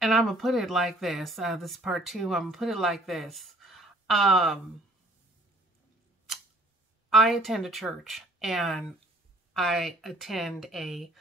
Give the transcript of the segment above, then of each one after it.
and I'm going to put it like this. Uh, this part two, I'm going to put it like this. Um, I attend a church and I attend a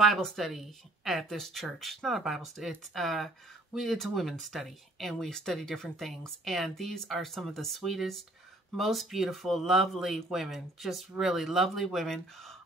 Bible study at this church. It's not a Bible study. It's uh we it's a women's study and we study different things. And these are some of the sweetest, most beautiful, lovely women, just really lovely women,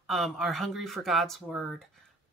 um, are hungry for God's word.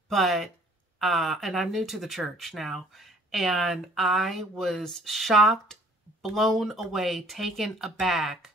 But uh and I'm new to the church now. And I was shocked, blown away, taken aback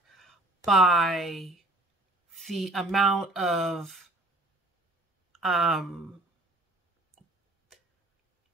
by the amount of um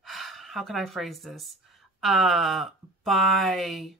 how can I phrase this? Uh, by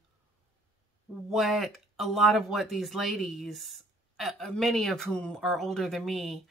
what a lot of what these ladies, uh, uh, many of whom are older than me,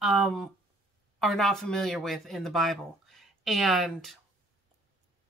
um, are not familiar with in the Bible. And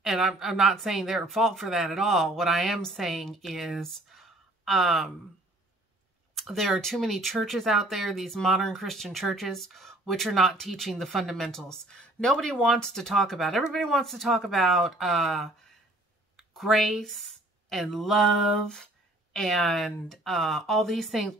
and I'm, I'm not saying they're at fault for that at all. What I am saying is um, there are too many churches out there, these modern Christian churches, which are not teaching the fundamentals. Nobody wants to talk about, everybody wants to talk about uh, grace and love and uh, all these things,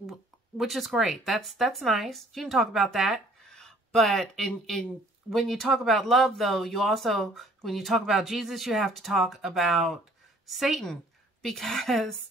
which is great. That's that's nice. You can talk about that. But in in when you talk about love, though, you also when you talk about Jesus, you have to talk about Satan because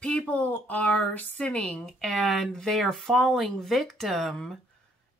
people are sinning and they are falling victim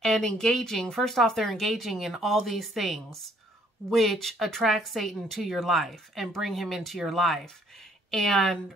and engaging, first off, they're engaging in all these things which attract Satan to your life and bring him into your life. And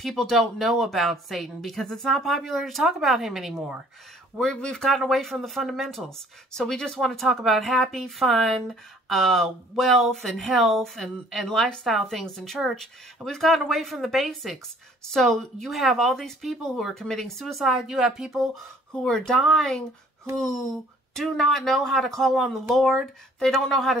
people don't know about Satan because it's not popular to talk about him anymore. we have gotten away from the fundamentals. So we just want to talk about happy, fun, uh, wealth and health and, and lifestyle things in church. And we've gotten away from the basics. So you have all these people who are committing suicide. You have people who are dying who do not know how to call on the Lord. They don't know how to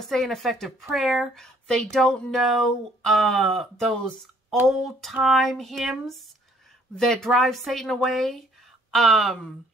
say an effective prayer. They don't know uh, those old time hymns that drive Satan away. Um,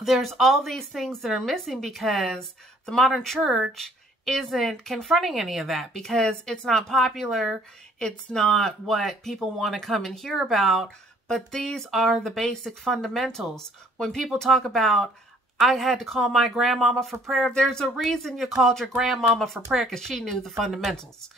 there's all these things that are missing because the modern church isn't confronting any of that because it's not popular. It's not what people want to come and hear about. But these are the basic fundamentals. When people talk about, I had to call my grandmama for prayer. There's a reason you called your grandmama for prayer because she knew the fundamentals.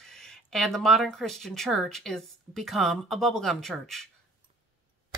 And the modern Christian church is become a bubblegum church.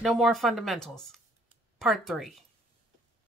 No more fundamentals. Part three.